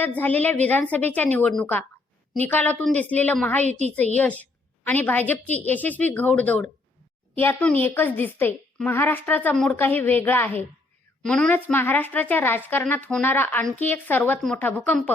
नुकत्याच झालेल्या विधानसभेच्या निवडणुका निकालातून दिसलेलं महायुतीचं यश आणि भाजपची यशस्वी घौडदौड यातून एकच दिसतंय महाराष्ट्राचा मूड काही वेगळा आहे. म्हणूनच महाराष्ट्राच्या राजकारणात होणारा आणखी एक सर्वात मोठा भूकंप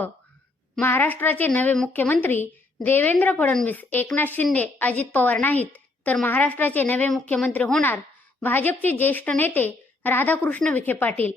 महाराष्ट्राचे नवे मुख्यमंत्री देवेंद्र फडणवीस एकनाथ शिंदे अजित पवार नाहीत तर महाराष्ट्राचे नवे मुख्यमंत्री होणार भाजपचे ज्येष्ठ नेते राधाकृष्ण विखे पाटील.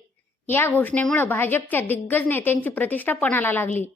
या घोषणेमुळे भाजपच्या दिग्गज नेत्यांची प्रतिष्ठा पणाला लागली.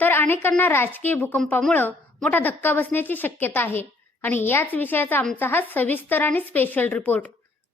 तर अनेकांना राजकीय भूकंपामुळं मोठा धक्का बसण्याची शक्यता आहे. आणि याच विषयाचा आमचा हा सविस्तर आणि स्पेशल रिपोर्ट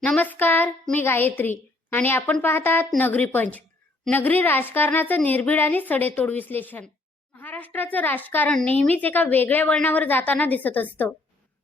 नमस्कार मी गायत्री. आणि आपण पाहतात नगरी पंच. नगरी राजकारणाचं निर्भीड आणि सडेतोड विश्लेषण. महाराष्ट्राचं राजकारण नेहमीच एका वेगळ्या वळणावर जाताना दिसत असतं.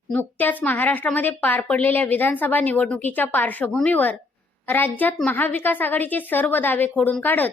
नुकत्याच महाराष्ट्रामध्ये पार पडलेल्या विधानसभा निवडणुकीच्या पार्श्वभूमीवर राज्यात महाविकास आघाडीचे सर्व दावे खोडून काढत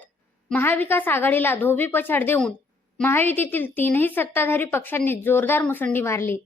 महाविकास आघाडीला धोबी पछाड देऊन महायुतीतील तीनही सत्ताधारी पक्षांनी जोरदार मुसंडी मारली.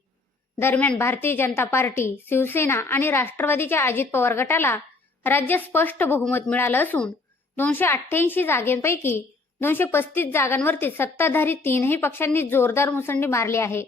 दरम्यान भारतीय जनता पार्टी शिवसेना आणि राष्ट्रवादीच्या अजित पवार गटाला राज्यात स्पष्ट बहुमत मिळालं असून दोनशे अठ्ठ्याऐंशी जागेपैकी दोनशे पस्तीस जागांवरती सत्ताधारी तीनही पक्षांनी जोरदार मुसंडी मारली आहे.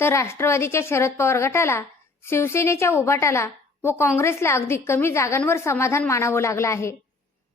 तर राष्ट्रवादीच्या शरद पवार गटाला शिवसेनेच्या उभाटाला व काँग्रेसला अगदी कमी जागांवर समाधान मानावं लागलं आहे.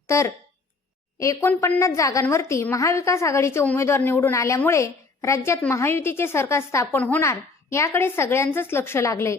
तर एकोणपन्नास जागांवरती महाविकास आघाडीचे उमेदवार निवडून आल्यामुळे राज्यात महायुतीचे सरकार स्थापन होणार याकडे सगळ्यांचंच लक्ष लागले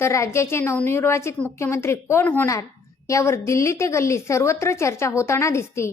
तर राज्याचे नवनिर्वाचित मुख्यमंत्री कोण होणार यावर दिल्ली ते गल्ली सर्वत्र चर्चा होताना दिसते.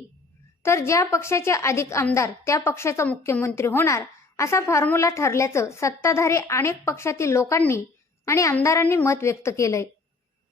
तर ज्या पक्षाचे अधिक आमदार त्या पक्षाचा मुख्यमंत्री होणार असा फॉर्म्युला ठरल्याचं सत्ताधारी अनेक पक्षातील लोकांनी आणि आमदारांनी मत व्यक्त केलंय.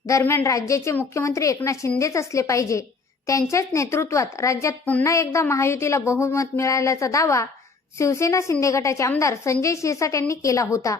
दरम्यान राज्याचे मुख्यमंत्री एकनाथ शिंदेच असले पाहिजे. त्यांच्याच नेतृत्वात राज्यात पुन्हा एकदा महायुतीला बहुमत मिळाल्याचा दावा शिवसेना शिंदे गटाचे आमदार संजय शिरसाट यांनी केला होता.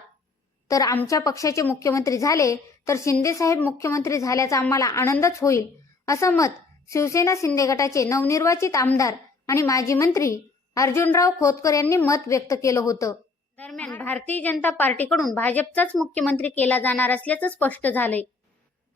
तर आमच्या पक्षाचे मुख्यमंत्री झाले तर शिंदे साहेब मुख्यमंत्री झाल्याचा आम्हाला आनंदच होईल असं मत शिवसेना शिंदे गटाचे नवनिर्वाचित आमदार आणि माजी मंत्री अर्जुनराव खोतकर यांनी मत व्यक्त केलं होतं. दरम्यान भारतीय जनता पार्टीकडून भाजपचाच मुख्यमंत्री केला जाणार असल्याचं स्पष्ट झालंय.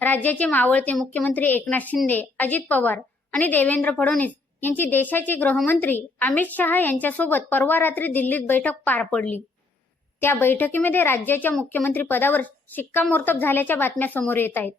राज्याचे मावळते मुख्यमंत्री एकनाथ शिंदे अजित पवार आणि देवेंद्र फडणवीस यांची देशाचे गृहमंत्री अमित शहा यांच्यासोबत परवा रात्री दिल्लीत बैठक पार पडली. त्या बैठकीमध्ये राज्याच्या मुख्यमंत्री पदावर शिक्कामोर्तब झाल्याच्या बातम्या समोर येत आहेत.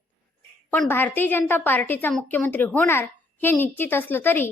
पण भारतीय जनता पार्टीचा मुख्यमंत्री होणार हे निश्चित असलं तरी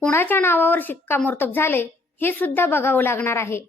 कुणाच्या नावावर शिक्कामोर्तब झाले हे सुद्धा बघावं लागणार आहे.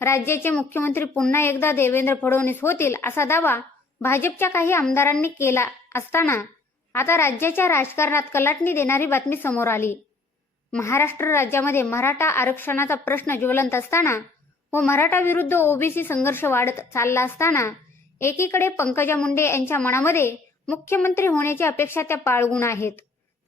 राज्याचे मुख्यमंत्री पुन्हा एकदा देवेंद्र फडणवीस होतील असा दावा भाजपच्या काही आमदारांनी केला असताना आता राज्याच्या राजकारणात कलाटणी देणारी बातमी समोर आली. महाराष्ट्र राज्यामध्ये मराठा आरक्षणाचा प्रश्न ज्वलंत असताना व मराठा विरुद्ध ओबीसी संघर्ष वाढत चालला असताना एकीकडे पंकजा मुंडे यांच्या मनामध्ये मुख्यमंत्री होण्याची अपेक्षा त्या पाळगुण आहेत.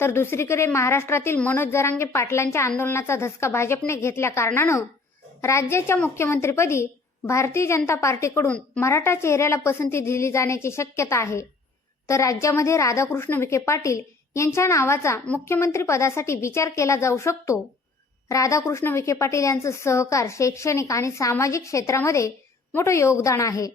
तर दुसरीकडे महाराष्ट्रातील मनोज जरांगे पाटलांच्या आंदोलनाचा धसका भाजपने घेतल्या कारणानं राज्याच्या मुख्यमंत्रीपदी भारतीय जनता पार्टीकडून मराठा चेहऱ्याला पसंती दिली जाण्याची शक्यता आहे. तर राज्यामध्ये राधाकृष्ण विखे पाटील यांच्या नावाचा मुख्यमंत्री पदासाठी विचार केला जाऊ शकतो. राधाकृष्ण विखे पाटील यांचं सहकार शैक्षणिक आणि सामाजिक क्षेत्रामध्ये मोठं योगदान आहे.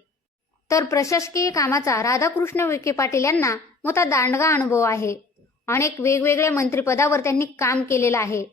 तर प्रशासकीय कामाचा राधाकृष्ण विखे पाटील यांना मोठा दांडगा अनुभव आहे. अनेक वेगवेगळ्या मंत्रिपदावर त्यांनी काम केलेलं आहे.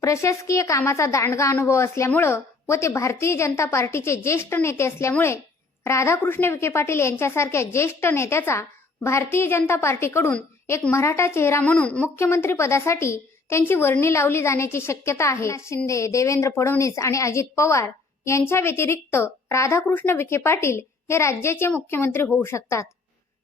प्रशासकीय कामाचा दांडगा अनुभव असल्यामुळं व ते भारतीय जनता पार्टीचे ज्येष्ठ नेते असल्यामुळे राधाकृष्ण विखे पाटील यांच्यासारख्या ज्येष्ठ नेत्याचा भारतीय जनता पार्टीकडून एक मराठा चेहरा म्हणून मुख्यमंत्री पदासाठी त्यांची वर्णी लावली जाण्याची शक्यता आहे. शिंदे देवेंद्र फडणवीस आणि अजित पवार यांच्या व्यतिरिक्त राधाकृष्ण विखे पाटील हे राज्याचे मुख्यमंत्री होऊ शकतात.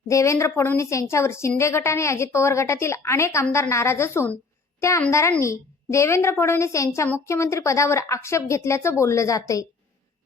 देवेंद्र फडणवीस यांच्यावर शिंदे गटाने अजित पवार गटातील अनेक आमदार नाराज असून त्या आमदारांनी देवेंद्र फडणवीस यांच्या मुख्यमंत्री पदावर आक्षेप घेतल्याचं बोललं जातंय.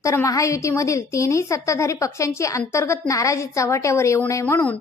तर महायुतीमधील तीनही सत्ताधारी पक्षांची अंतर्गत नाराजी चव्हाट्यावर येऊ नये म्हणून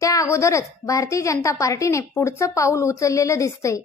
त्या अगोदरच भारतीय जनता पार्टीने पुढचं पाऊल उचललेलं दिसतंय.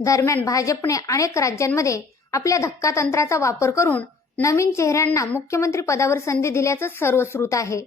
दरम्यान भाजपने अनेक राज्यांमध्ये आपल्या धक्का तंत्राचा वापर करून नवीन चेहऱ्यांना मुख्यमंत्री पदावर संधी दिल्याचं सर्वश्रुत आहे.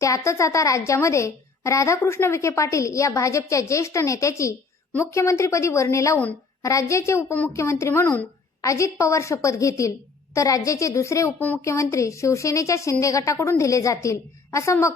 त्यातच आता राज्यामध्ये राधाकृष्ण विखे पाटील या भाजपच्या ज्येष्ठ नेत्याची मुख्यमंत्रीपदी वर्णी लावून राज्याचे उपमुख्यमंत्री म्हणून अजित पवार शपथ घेतील. तर राज्याचे दुसरे उपमुख्यमंत्री शिवसेनेच्या शिंदे गटाकडून दिले जातील असं मग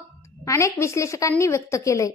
अनेक विश्लेषकांनी व्यक्त केलंय.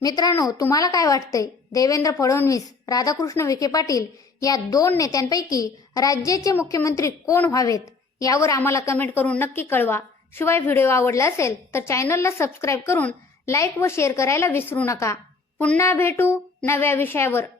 मित्रांनो तुम्हाला काय वाटतंय? देवेंद्र फडणवीस राधाकृष्ण विखे पाटील या दोन नेत्यांपैकी राज्याचे मुख्यमंत्री कोण व्हावेत? यावर आम्हाला कमेंट करून नक्की कळवा. शिवाय व्हिडिओ आवडला असेल तर चॅनलला सबस्क्राईब करून लाईक व शेअर करायला विसरू नका. पुन्हा भेटू नव्या विषयावर.